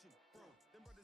action, bro. Them brothers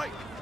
Mike.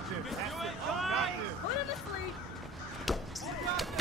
Got this. Got this. Put him to sleep.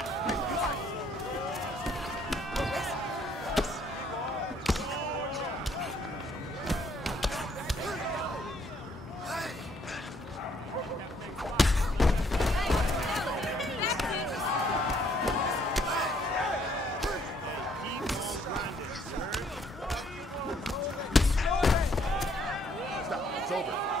over.